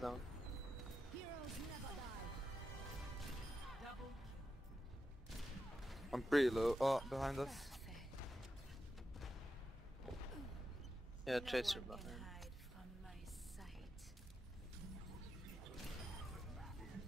down. I'm pretty low. Oh, behind us. Yeah, Tracer behind.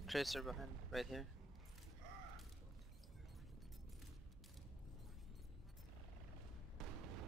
Tracer behind, right here.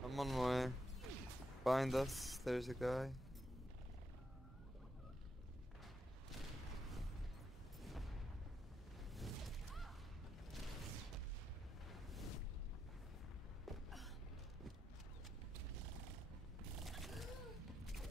I'm on my way. Behind us, there's a guy.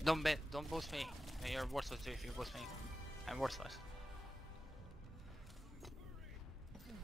Don't bet, don't boost me. Uh, You're worthless too if you boost me. I'm worthless.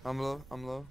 I'm low, I'm low.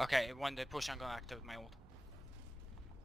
Okay, when they push I'm gonna activate my ult.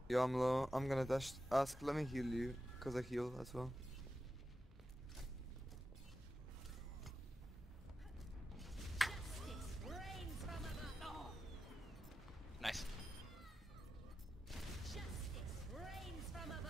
Yeah, I'm low. I'm gonna dash. Ask, let me heal you. Cause I heal as well.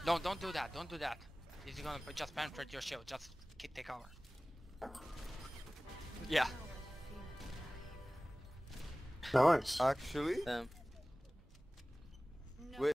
Don't don't do that, don't do that. He's gonna just penetrate your shield, just ki- take cover. Yeah. Nice. Actually, Damn.